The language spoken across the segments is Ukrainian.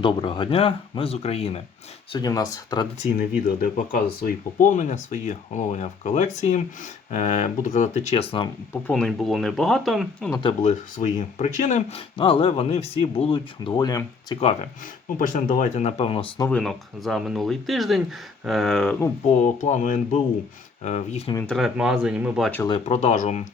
Доброго дня, ми з України. Сьогодні в нас традиційне відео, де я показую свої поповнення, свої оновлення в колекції. Е, Буду казати чесно, поповнень було небагато, ну, на те були свої причини, але вони всі будуть доволі цікаві. Ну, Почнемо давайте, напевно, з новинок за минулий тиждень. Е, Ну, По плану НБУ е, в їхньому інтернет-магазині ми бачили продажу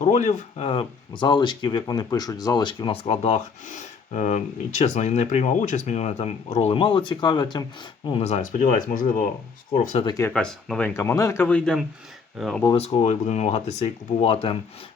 ролів, залишків, як вони пишуть, залишків на складах. Е, і чесно, я не приймав участь, мені вони там роли мало цікавлять. Ну, не знаю, сподіваюсь, можливо, скоро все-таки якась новенька монетка вийде. Е, Обов'язково будемо намагатися її купувати.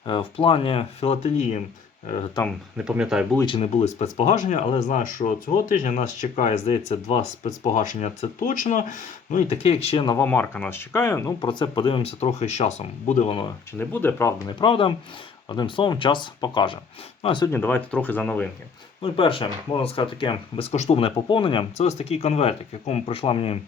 Е, В плані філателії, е, там не пам'ятаю, були чи не були спецпогашення, але знаю, що цього тижня нас чекає, здається, два спецпогашення, це точно. Ну і таке, як ще нова марка нас чекає. Ну, про це подивимося трохи з часом. Буде воно чи не буде, правда, неправда. Одним словом, час покаже. Ну а сьогодні давайте трохи за новинки. Ну і перше, можна сказати, таке безкоштовне поповнення. Це ось такий конвертик, в якому прийшло мені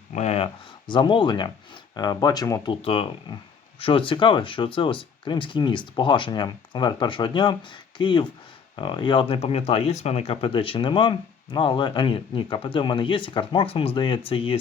моє замовлення. Е, Бачимо тут, е, що цікаве, що це ось Кримський міст, погашення конверт першого дня, Київ. Е, Я не пам'ятаю, є в мене КПД чи нема. Ну, але, а ні, ні, КПД в мене є, і карт максимум, здається, є.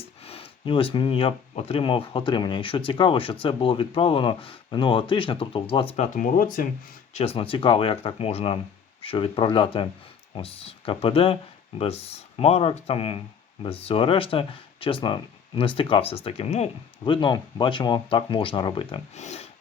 І ось мені я отримав отримання. І що цікаво, що це було відправлено минулого тижня, тобто в 25-му році. Чесно, цікаво, як так можна що відправляти ось КПД без марок, там, без цього решти. Чесно, не стикався з таким. Ну, видно, бачимо, так можна робити.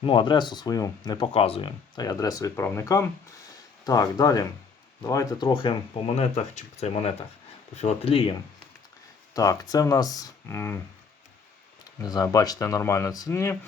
Ну, адресу свою не показую. Та й адресу відправника. Так, далі. Давайте трохи по монетах, чи по цей монетах, по філателії. Так, це в нас. Не знаю, бачите нормально це ні.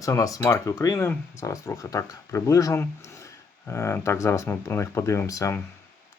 Це у нас марки України. Зараз трохи так приближу. Е, Так, зараз ми на них подивимося.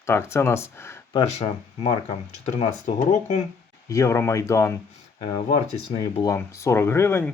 Так, це у нас перша марка 2014 року. Євромайдан. Е, Вартість в неї була 40 гривень.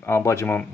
А бачимо,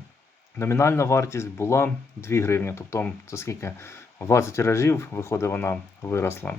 номінальна вартість була 2 гривні. Тобто, це скільки? В 20 тиражів, виходить, вона виросла.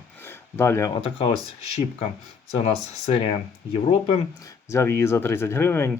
Далі, отака ось щіпка. Це у нас серія Європи. Взяв її за 30 гривень.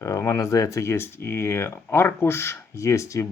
Е, У мене, здається, є і аркуш, є і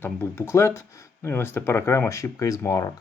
там був буклет. Ну і ось тепер окрема щіпка із марок.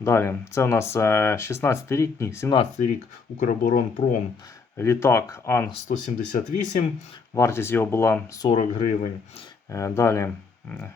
Далі, це у нас е, 16 рік, ні, 17 рік Укроборонпром літак Ан-178. Вартість його була 40 гривень. Е, Далі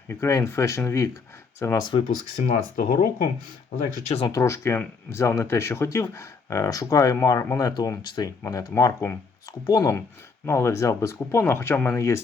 Ukraine Fashion Week. Це у нас випуск 17-го року. Але, якщо чесно, трошки взяв не те, що хотів. Е, Шукаю мар- монету, чи цей, монету, марку з купоном. Ну, але взяв без купона. Хоча в мене є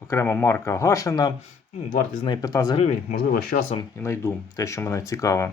окрема марка Гашина. Ну, вартість неї 15 гривень. Можливо, з часом і знайду те, що мене цікаве.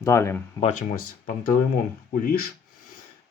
Далі бачимось Пантелеймон Куліш.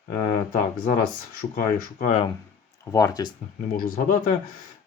Е, так, зараз шукаю, шукаю вартість, не можу згадати.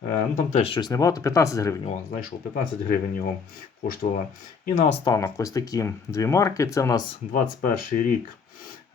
Е, ну, там теж щось небагато. 15 гривень. О, знайшов, 15 гривень його коштувало. І наостанок ось такі дві марки. Це у нас 21 рік.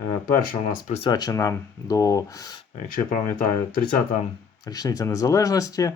Е, Перша у нас присвячена до, якщо я пам'ятаю, 30-та річниця незалежності.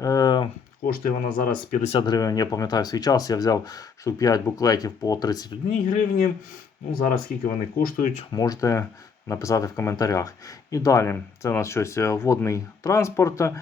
Е, Коштує вона зараз 50 гривень. Я пам'ятаю свій час. Я взяв штук 5 буклетів по 31 гривні. Ну, зараз скільки вони коштують, можете написати в коментарях. І далі це у нас щось е, водний транспорт, е,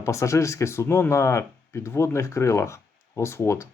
пасажирське судно на підводних крилах. Восход.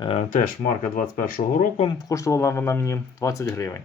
Е, Теж марка 21-го року. Коштувала вона мені 20 гривень.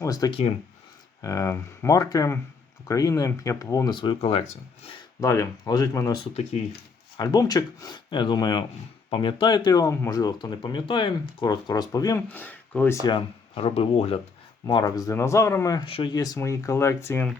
Ось такі марки України я поповнив свою колекцію. Далі лежить в мене ось тут такий альбомчик. Я думаю, пам'ятаєте його, можливо, хто не пам'ятає, коротко розповім. Колись я робив огляд марок з динозаврами, що є в моїй колекції.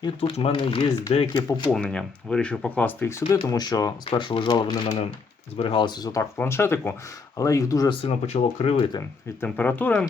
І тут в мене є деякі поповнення. Вирішив покласти їх сюди, тому що спершу лежали вони в мене зберігалися ось отак в планшетику, але їх дуже сильно почало кривити від температури.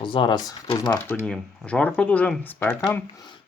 Ось зараз, хто знав, хто ні, жарко дуже, спека.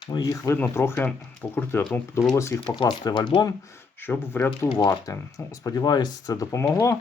Ну, їх видно трохи покрутило. Тому довелося їх покласти в альбом, щоб врятувати. Ну, Сподіваюсь, це допомогло.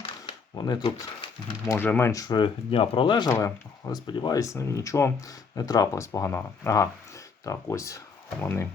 Вони тут, може, менше дня пролежали, але сподіваюсь, з нічого не трапилось поганого. Ага, так, ось вони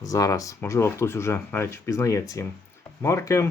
зараз. Можливо, хтось вже навіть впізнає ці марки.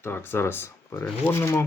Так, зараз перегорнемо.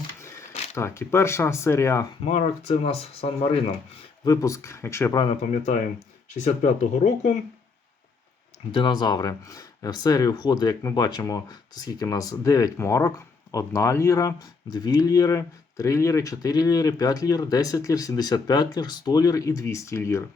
Так, і перша серія марок це в нас Сан Марино. Випуск, якщо я правильно пам'ятаю, 65-го року. Динозаври. Е, В серію входить, як ми бачимо, це скільки в нас 9 марок, 1 ліра, 2 ліри, 3 ліри, 4 ліри, 5 лір, 10 лір, 75 лір, 100 лір і 200 лір.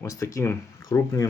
Ось такі крупні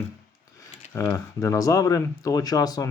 е, динозаври того часу.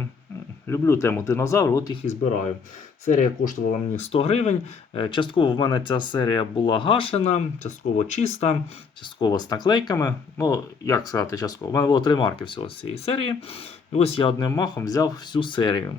Люблю тему динозаврів, от їх і збираю. Серія коштувала мені 100 гривень. Е, Частково в мене ця серія була гашена, частково чиста, частково з наклейками. Ну, як сказати, частково. У мене було три марки всього з цієї серії. І ось я одним махом взяв всю серію.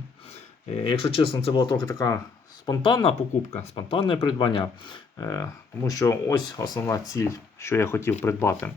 Е, Якщо чесно, це була трохи така спонтанна покупка, спонтанне придбання. Е, Тому що ось основна ціль, що я хотів придбати.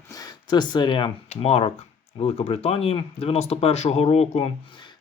Це серія марок Великобританії 91-го року.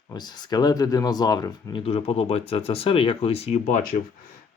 Ось скелети динозаврів. Мені дуже подобається ця серія. Я колись її бачив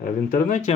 в інтернеті.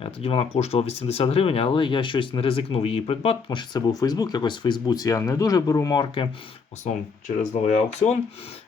Е, Тоді вона коштувала 80 гривень, але я щось не ризикнув її придбати, тому що це був Фейсбук. Якось в Фейсбуці я не дуже беру марки, в основному через новий аукціон.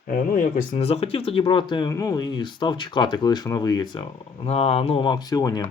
Е, Ну, якось не захотів тоді брати, ну і став чекати, коли ж вона виється. На новому аукціоні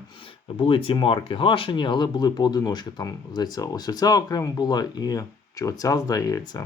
були ці марки гашені, але були поодиночки. Там, здається, ось оця окремо була і чи оця, здається.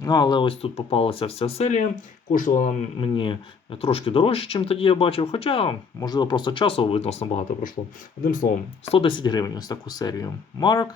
Ну, але ось тут попалася вся серія. Коштувала мені трошки дорожче, ніж тоді я бачив. Хоча, можливо, просто часу відносно багато пройшло. Одним словом, 110 гривень ось таку серію марок.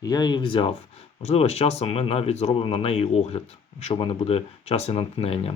Я її взяв. Можливо, з часом ми навіть зробимо на неї огляд, якщо в мене буде час і натхнення.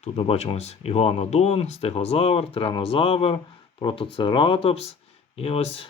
Тут ми бачимо ось Ігуанодон, стегозавр, тиранозавр, протоцератопс і ось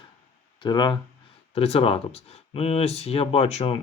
тира... трицератопс. Ну і ось я бачу,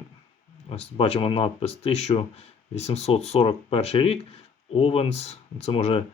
ось бачимо надпис 1841 рік. Овенс. Це може е,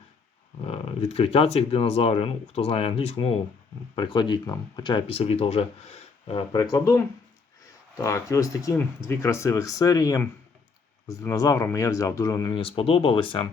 відкриття цих динозаврів. Ну, хто знає англійську мову, перекладіть нам. Хоча я після відео вже е, перекладу. Так, і ось такі дві красивих серії з динозаврами я взяв. Дуже вони мені сподобалися.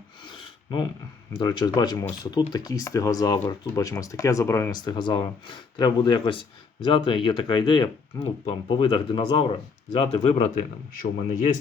Ну, до речі, ось бачимо, ось тут такий стегозавр, тут бачимо ось таке зображення стегозавра. Треба буде якось взяти, є така ідея, ну, там, по видах динозавра, взяти, вибрати, що в мене є,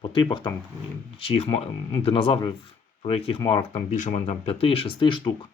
по типах там, чиїх ну, динозаврів, про яких марок там більше в мене там 5-6 штук.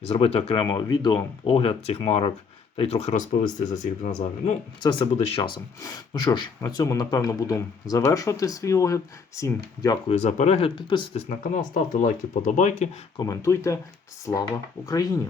І зробити окремо відео, огляд цих марок та й трохи розповісти за цих динозаврів. Ну, це все буде з часом. Ну що ж, на цьому, напевно, буду завершувати свій огляд. Всім дякую за перегляд. Підписуйтесь на канал, ставте лайки, подобайки, коментуйте. Слава Україні!